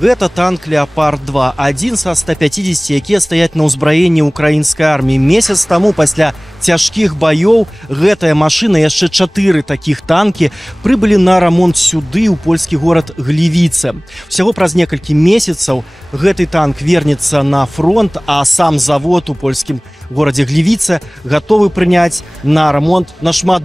Гэта танк Леопард 2, адзін са 150, якія стаяць на ўзбраенні украінскай арміі. Месяц таму пасля цяжкіх баёў гэтая машына яшчэ чатыры такіх танкі прыбылі на рамонт сюды ў польскі горад Глівіца. Усяго праз некалькі месяцаў гэты танк вернецца на фронт, а сам завод у польскім горадзе Глівіца гатовы прыняць на рамонт нашмат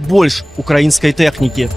больш украінскай тэхнікі.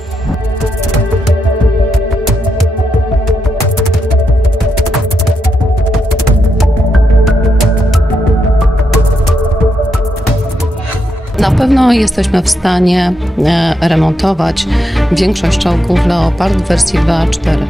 Na pewno jesteśmy w stanie e, remontować większość czołgów Leopard w wersji 2.4.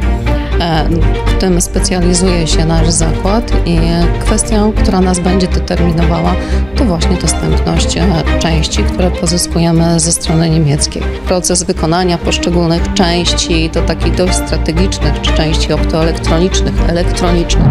E, W tym specjalizuje się nasz zakład i kwestią, która nas będzie determinowała, to właśnie dostępność e, części, które pozyskujemy ze strony niemieckiej. Proces wykonania poszczególnych części, to takich dość strategicznych, czy części optoelektronicznych, elektronicznych,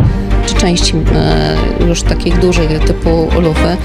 czy części już takich dużych typu lufy,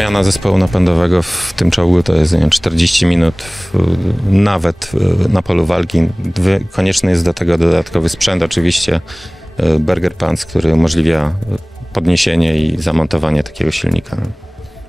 Wymiana zespołu napędowego w tym czołgu to jest wiem, 40 minut, w- nawet na polu walki. Wy- Konieczny jest do tego dodatkowy sprzęt, oczywiście e, Berger Pants, który umożliwia e, podniesienie i zamontowanie takiego silnika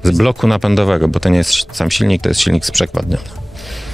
z bloku napędowego, bo to nie jest sam silnik, to jest silnik sprzekładniony.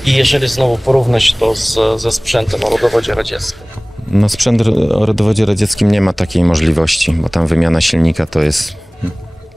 I jeżeli znowu porównać to z, ze sprzętem o rodowodzie radzieckim. No sprzęt o rodowodzie radzieckim nie ma takiej możliwości, bo tam wymiana silnika to jest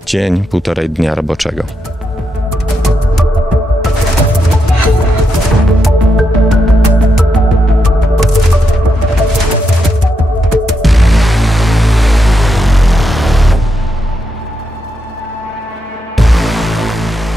dzień, półtorej dnia roboczego.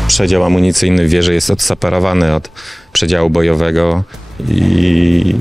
Przedział amunicyjny w wieży jest odseparowany od przedziału bojowego i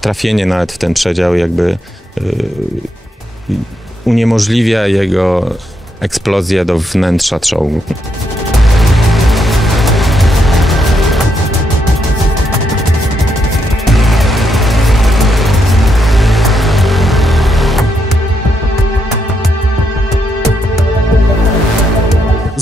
trafienie nawet w ten przedział jakby y, uniemożliwia jego eksplozję do wnętrza czołgu.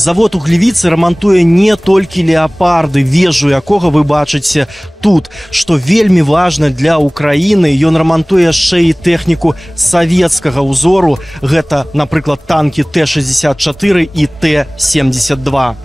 Завод у Глівіцы рамантуе не толькі леапарды, вежу якога вы бачыце тут, што вельмі важна для Украіны, ён рамантуе яшчэ і тэхніку савецкага ўзору. Гэта, напрыклад, танкі Т-64 і Т-72.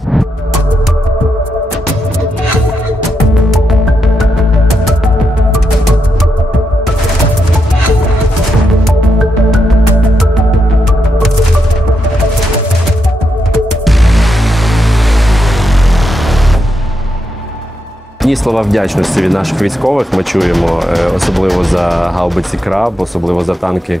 Ні слова вдячності від наших військових ми чуємо, е, особливо за гаубиці краб, особливо за танки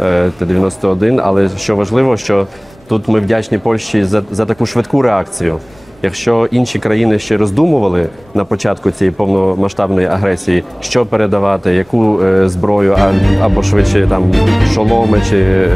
е, Т-91. Але що важливо, що тут ми вдячні Польщі за, за таку швидку реакцію. Якщо інші країни ще роздумували на початку цієї повномасштабної агресії, що передавати, яку е, зброю, або швидше там шоломи чи,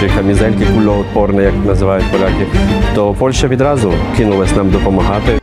чи камізельки кульоотпорні, як називають поляки, то Польща відразу кинулась нам допомагати.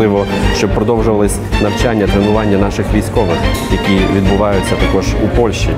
Важливо, щоб продовжувались навчання, тренування наших військових, які відбуваються також у Польщі.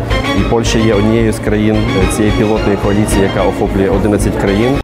І Польща є однією з країн е, цієї пілотної коаліції, яка охоплює 11 країн.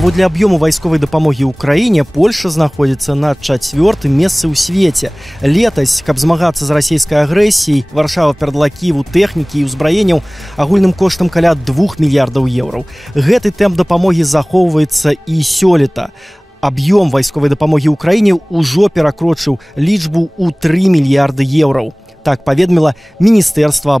Паводле аб'ёму вайсковай дапамогі ўкраіне Польша знаходзіцца на чацвёртым месцы ў свеце. Летась, каб змагацца з расійскай агрэсіяй, варшава перадала ківу тэхнікі і ўзбраенняў агульным коштам каля 2 мільярдаў еўраў. Гэты тэмп дапамогі захоўваецца і сёлета. Аб'ём вайсковай дапамогі ўкраіне ўжо перакрочыў лічбу ў 3 мільярды еўраў. Так паведаміла міністэрства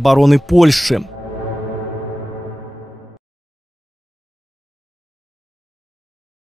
абароны Польшчы.